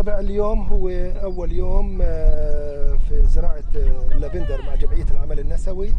طبعا اليوم هو أول يوم آه، في زراعة آه، اللافندر مع جمعية العمل النسوي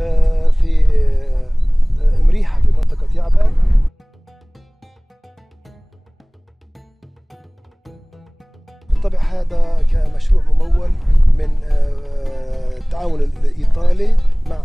آه، في مريحة في منطقة يعبد بالطبع هذا كمشروع ممول من التعاون الإيطالي مع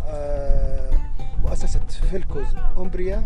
مؤسسة Felcos Umbria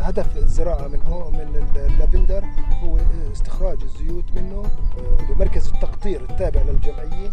هدف الزراعة من هو من اللافندر هو استخراج الزيوت منه آه، بمركز التقطير التابع للجمعية.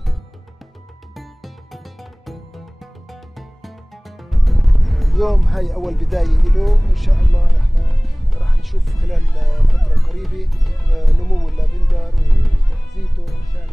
اليوم هاي أول بداية له. وان شاء الله إحنا راح نشوف خلال فترة قريبة آه، نمو اللافندر وزيته مشان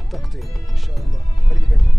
التقطير إن شاء الله. قريبا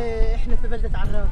إحنا في بلدة عرابة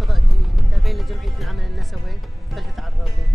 قضاء الدين تابعين لجمعية العمل النسوي بلدة عرابة.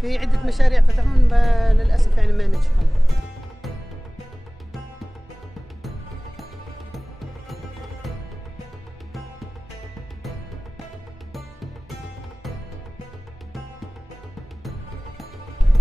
في عدة مشاريع فتحون للأسف يعني ما نجحوا.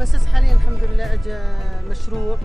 بس حاليا الحمد لله اجى مشروع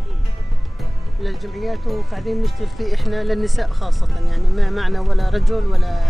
للجمعيات وقاعدين نشتغل فيه إحنا للنساء خاصة. يعني ما معنا ولا رجل ولا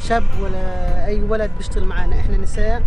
شاب ولا أي ولد بيشتغل معنا. إحنا نساء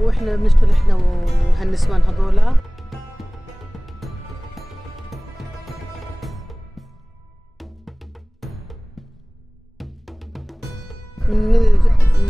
وإحنا بنشتغل إحنا وهالنسوان هذولا.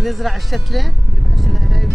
نزرع الشتلة. نبحث لها هاي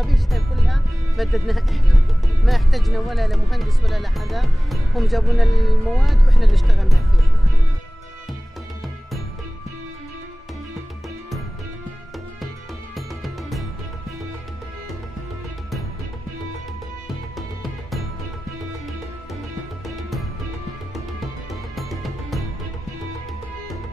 هاي كلها مددناها إحنا. ما احتجنا ولا لمهندس ولا لحدا هم جابوا لنا المواد وإحنا اللي اشتغلنا فيه